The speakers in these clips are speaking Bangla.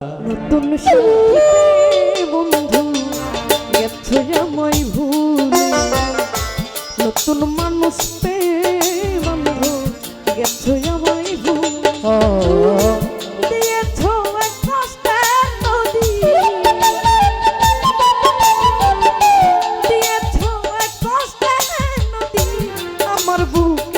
নতুন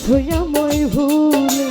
ধৈয়া মই ভুলে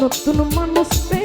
নতুন মানুষ পে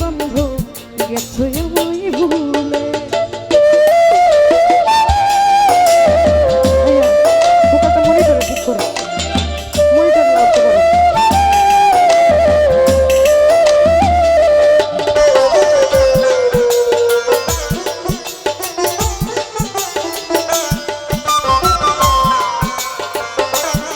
বন্ধ গেছ মই ভুলে।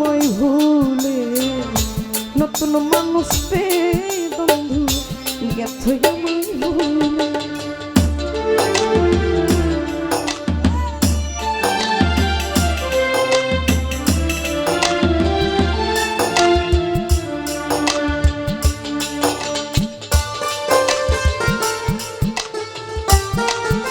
সময় ভুলে নতুন মানুষ পে বন্ধু গেছ আমায় ভুলে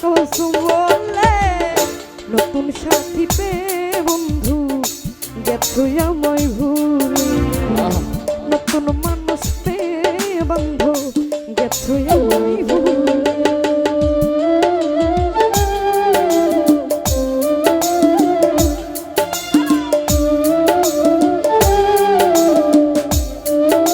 কুসুম বলে নতুন পে বন্ধু গেছো আমায় ভুল। নতুন মানুষ পে বন্ধু গেছো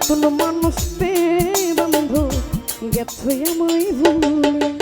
নতুন মানুষ পে বন্ধু গেথই আমায় ভুলে।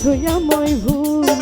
ছুঁয়া মই ভুলে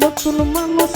নতুন মানুষ